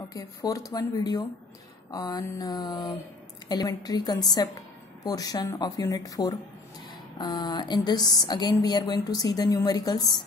okay fourth one video on uh, elementary concept portion of unit 4 uh, in this again we are going to see the numericals.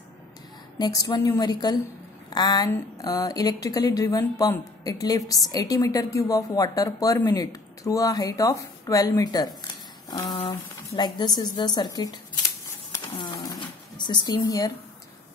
Next one numerical an uh, electrically driven pump. It lifts 80 meter cube of water per minute through a height of 12 meter. Uh, like this is the circuit uh, system here.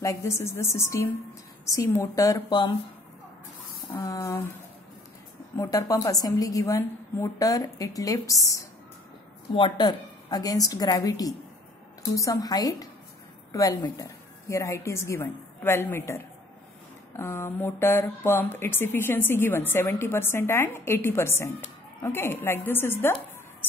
Like this is the system. See motor pump motor pump assembly given, motor, it lifts water against gravity through some height 12 metre here height is given 12 metre motor pump it's efficiency given 70 percent and 80 percent okay like this is the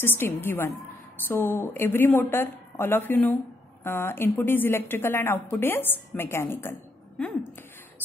system given so every motor all of you know input is electrical and output is mechanical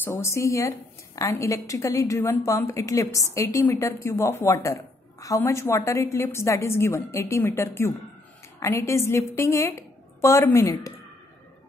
so see here an electrically driven pump it lifts 80 meter cube of water. How much water it lifts that is given 80 meter cube. And it is lifting it per minute.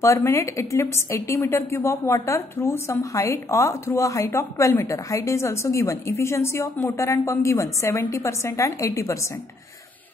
Per minute it lifts 80 meter cube of water through some height or through a height of 12 meter. Height is also given. Efficiency of motor and pump given 70% and 80%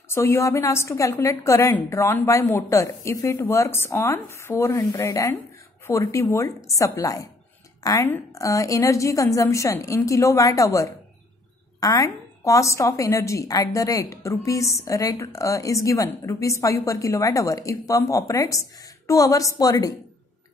so you have been asked to calculate current drawn by motor if it works on 440 volt supply and uh, energy consumption in kilowatt hour and cost of energy at the rate rupees rate uh, is given rupees 5 per kilowatt hour. If pump operates 2 hours per day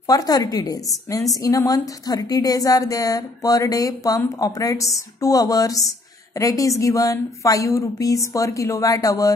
for 30 days means in a month 30 days are there per day pump operates 2 hours rate is given 5 rupees per kilowatt hour.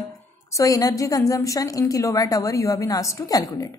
So energy consumption in kilowatt hour you have been asked to calculate.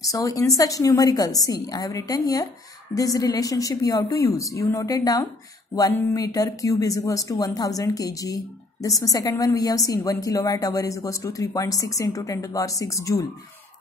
So in such numericals see i have written here this relationship you have to use. You note it down 1 meter cube is equals to 1000 kg. This second one we have seen 1 kilowatt hour is equals to 3.6 into 10 to the power 6 joule.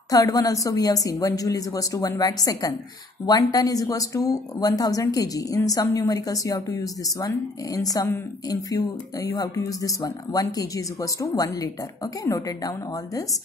Third one also we have seen 1 joule is equals to 1 watt second. 1 ton is equals to 1000 kg. In some numericals you have to use this one. In some in few uh, you have to use this one. 1 kg is equals to 1 liter. Okay note it down all this.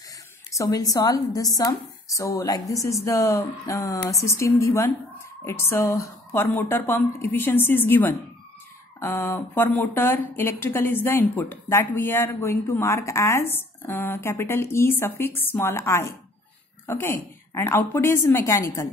So we'll solve this sum. So like this is the uh, system given it's a for motor pump efficiency is given. Uh, for motor electrical is the input. That we are going to mark as uh, capital E suffix small i. Okay? And output is mechanical.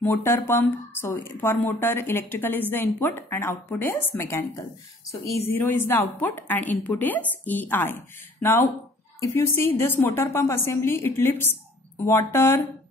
Motor pump so for motor electrical is the input and output is mechanical. So E0 is the output and input is EI now if you see this motor pump assembly it lifts water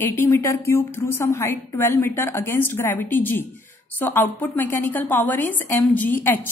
80 meter cube through some height 12 meter against gravity g. So output mechanical power is mgh.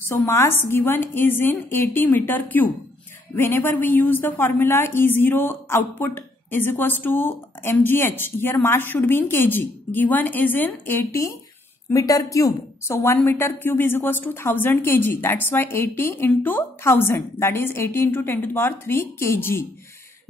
So mass given is in 80 meter cube. Whenever we use the formula E0 output is equals to mgh, here mass should be in kg. Given is in 80 meter cube. So 1 meter cube is equals to 1000 kg. That's why 80 into 1000. That is 80 into 10 to the power 3 kg.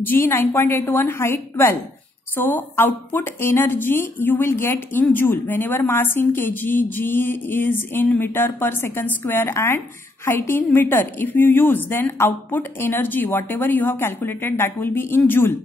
G 9.81 height 12. So output energy you will get in joule. Whenever mass in kg, g is in meter per second square and height in meter. If you use then output energy whatever you have calculated that will be in joule.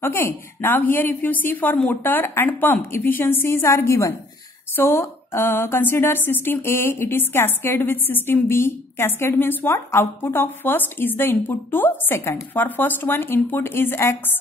Okay. Now here if you see for motor and pump efficiencies are given. So uh, consider system A it is cascade with system B. Cascade means what? Output of first is the input to second. For first one input is X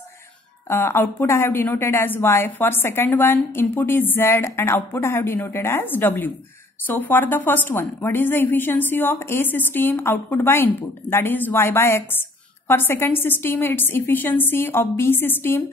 uh, output I have denoted as Y. For second one, input is Z and output I have denoted as W. So for the first one, what is the efficiency of A system output by input? That is Y by X. For second system, its efficiency of B system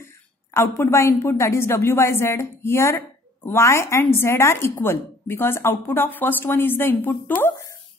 output by input that is W by Z. Here Y and Z are equal because output of first one is the input to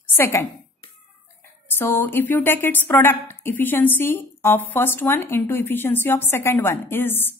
second. So if you take its product efficiency of first one into efficiency of second one is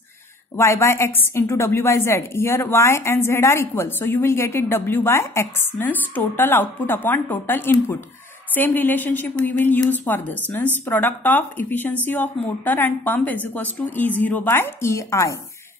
y by x into w by z. Here y and z are equal. So you will get it w by x means total output upon total input. Same relationship we will use for this means product of efficiency of motor and pump is equals to E0 by EI.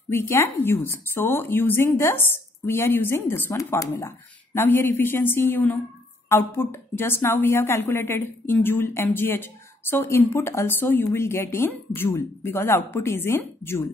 We can use. So using this we are using this one formula. Now here efficiency you know output just now we have calculated in joule mgh so input also you will get in joule because output is in joule.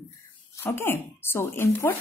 Okay. So input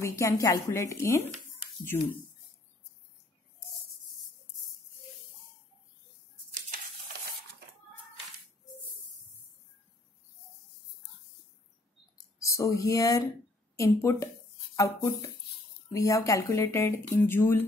we can calculate in joule. So here input output we have calculated in joule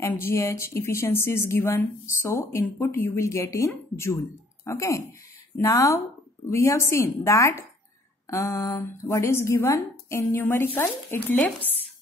mgh efficiency is given so input you will get in joule okay. Now we have seen that uh, what is given in numerical it lifts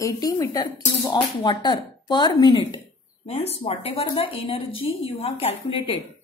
80 meter cube of water per minute. Means whatever the energy you have calculated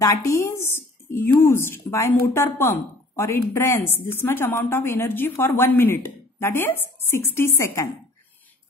that is used by motor pump or it drains this much amount of energy for 1 minute. That is 60 second.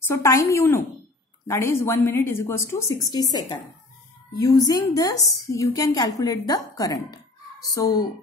So time you know that is 1 minute is equals to 60 second using this you can calculate the current. So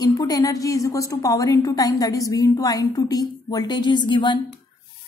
input energy is equals to power into time that is v into i into t. Voltage is given.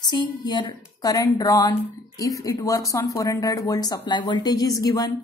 See here current drawn. If it works on 400 volt supply voltage is given.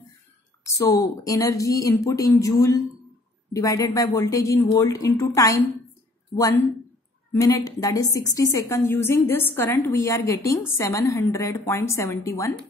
So energy input in joule divided by voltage in volt into time 1 minute that is 60 second using this current we are getting 700.71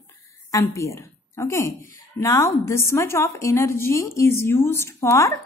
ampere okay. Now this much of energy is used for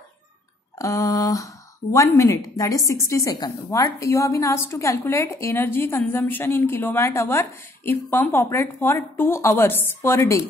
uh, 1 minute that is 60 second. What you have been asked to calculate energy consumption in kilowatt hour if pump operate for 2 hours per day.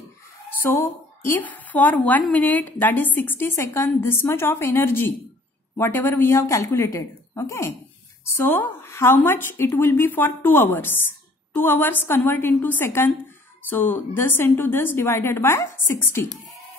So if for 1 minute that is 60 second this much of energy whatever we have calculated okay. So how much it will be for 2 hours? 2 hours convert into second so this into this divided by 60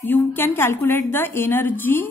you can calculate the energy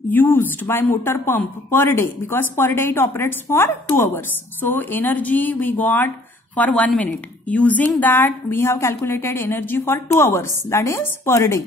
used by motor pump per day because per day it operates for 2 hours so energy we got for 1 minute. Using that we have calculated energy for 2 hours that is per day.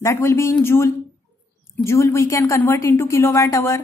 That will be in joule. Joule we can convert into kilowatt hour.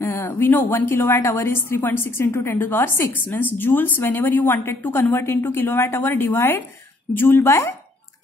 Uh, we know 1 kilowatt hour is 3.6 into 10 to the power 6 means joules whenever you wanted to convert into kilowatt hour divide joule by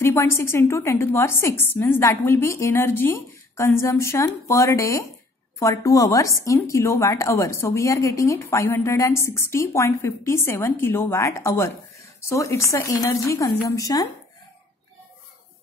3.6 into 10 to the power 6 means that will be energy consumption per day for 2 hours in kilowatt hour. So we are getting it 560.57 kilowatt hour. So it's a energy consumption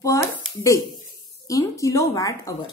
per day in kilowatt hour.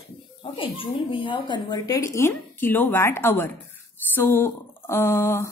Okay, joule we have converted in kilowatt hour. So uh,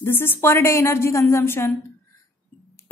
this is per day energy consumption.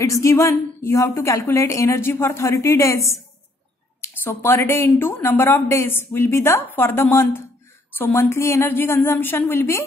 It's given you have to calculate energy for 30 days. So per day into number of days will be the for the month. So monthly energy consumption will be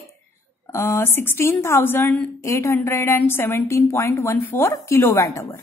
uh, 16,817.14 kilowatt hour.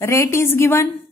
Rate is given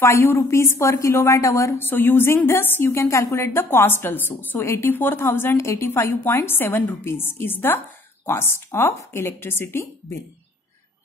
5 rupees per kilowatt hour. So using this you can calculate the cost also. So 84,085.7 rupees is the cost of electricity bill.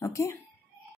Okay.